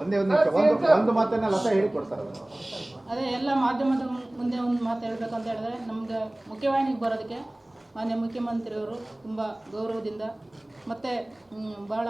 ಒಂದೇ ಒಂದು ನಿಮಿಷ ಒಂದು ಒಂದು ಮಾತನ್ನ ಲತಾ ಹೇಳಿ ಕೊಡ್ತಾರೆ ಅದೇ ಎಲ್ಲ ಮಾಧ್ಯಮದ ಮುಂದೆ ಒಂದು ಮಾತು ಹೇಳಬೇಕು ಅಂತ ಹೇಳಿದ್ರೆ ನಮ್ಗೆ ಮುಖ್ಯವಾಹಿನಿಗೆ ಬರೋದಕ್ಕೆ ಮಾನ್ಯ ಮುಖ್ಯಮಂತ್ರಿಯವರು ತುಂಬ ಗೌರವದಿಂದ ಮತ್ತು ಭಾಳ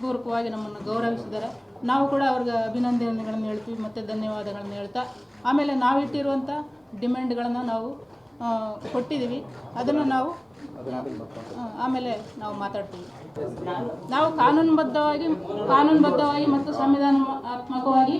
ಪೂರ್ವಕವಾಗಿ ನಮ್ಮನ್ನು ಗೌರವಿಸಿದ್ದಾರೆ. ನಾವು ಕೂಡ ಅವ್ರಿಗೆ ಅಭಿನಂದನೆಗಳನ್ನು ಹೇಳ್ತೀವಿ ಮತ್ತು ಧನ್ಯವಾದಗಳನ್ನು ಹೇಳ್ತಾ ಆಮೇಲೆ ನಾವಿಟ್ಟಿರುವಂಥ ಡಿಮ್ಯಾಂಡ್ಗಳನ್ನು ನಾವು ಕೊಟ್ಟಿದ್ದೀವಿ. ಅದನ್ನು ನಾವು ಆಮೇಲೆ ನಾವು ಮಾತಾಡ್ತೀವಿ. ನಾವು ಕಾನೂನುಬದ್ಧವಾಗಿ ಕಾನೂನುಬದ್ಧವಾಗಿ ಮತ್ತು ಸಂವಿಧಾನಾತ್ಮಕವಾಗಿ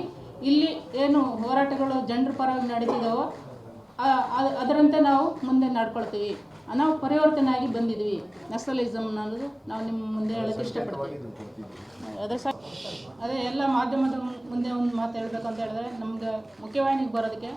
ಇಲ್ಲಿ ಏನು ಹೋರಾಟಗಳು ಜನರ ಪರವಾಗಿ ನಡೀತಿದ್ದಾವೋ ಅದರಂತೆ ನಾವು ಮುಂದೆ ನಡ್ಕೊಳ್ತೀವಿ. ನಾವು ಪರಿವರ್ತನೆಯಾಗಿ ಬಂದಿದ್ದೀವಿ. ನಕ್ಸಲಿಸಮ್ ಅನ್ನೋದು ನಾವು ನಿಮ್ಮ ಮುಂದೆ ಹೇಳೋಕ್ಕೆ ಇಷ್ಟಪಡ್ತೀವಿ. ಅದೇ ಸಹ ಅದೇ ಎಲ್ಲ ಮಾಧ್ಯಮದ ಮುಂದೆ ಒಂದು ಮಾತು ಹೇಳಬೇಕು ಅಂತ ಹೇಳಿದ್ರೆ, ನಮ್ಗೆ ಮುಖ್ಯವಾಹಿನಿಗೆ ಬರೋದಕ್ಕೆ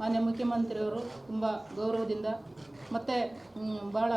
ಮಾನ್ಯ ಮುಖ್ಯಮಂತ್ರಿಯವರು ತುಂಬ ಗೌರವದಿಂದ ಮತ್ತು ಭಾಳ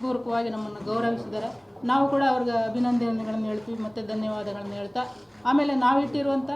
ಪೂರ್ವಕವಾಗಿ ನಮ್ಮನ್ನು ಗೌರವಿಸಿದ್ದಾರೆ. ನಾವು ಕೂಡ ಅವ್ರಿಗೆ ಅಭಿನಂದನೆಗಳನ್ನು ಹೇಳ್ತೀವಿ, ಮತ್ತು ಧನ್ಯವಾದಗಳನ್ನು ಹೇಳ್ತಾ, ಆಮೇಲೆ ನಾವಿಟ್ಟಿರುವಂಥ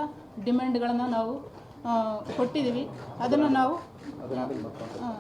ಡಿಮ್ಯಾಂಡ್ಗಳನ್ನು ನಾವು ಕೊಟ್ಟಿದ್ದೀವಿ. ಅದನ್ನು ನಾವು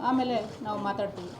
ಆಮೇಲೆ ನಾವು ಮಾತಾಡ್ತೀವಿ.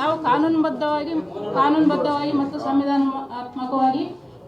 ನಾವು ಕಾನೂನುಬದ್ಧವಾಗಿ ಕಾನೂನುಬದ್ಧವಾಗಿ ಮತ್ತು ಸಂವಿಧಾನಾತ್ಮಕವಾಗಿ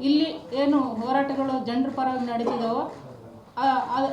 ಇಲ್ಲಿ ಏನು ಹೋರಾಟಗಳು ಜನರ ಪರವಾಗಿ ನಡೀತಿದ್ದಾವೋ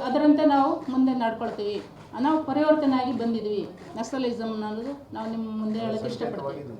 ಅದರಂತೆ ನಾವು ಮುಂದೆ ನಡ್ಕೊಳ್ತೀವಿ. ನಾವು ಪರಿವರ್ತನೆಯಾಗಿ ಬಂದಿದ್ವಿ ನಕ್ಸಲಿಸಮ್ ಅನ್ನೋದು ನಾವು ನಿಮ್ಮ ಮುಂದೆ ಹೇಳೋಕ್ಕೆ ಇಷ್ಟಪಡ್ತೀವಿ.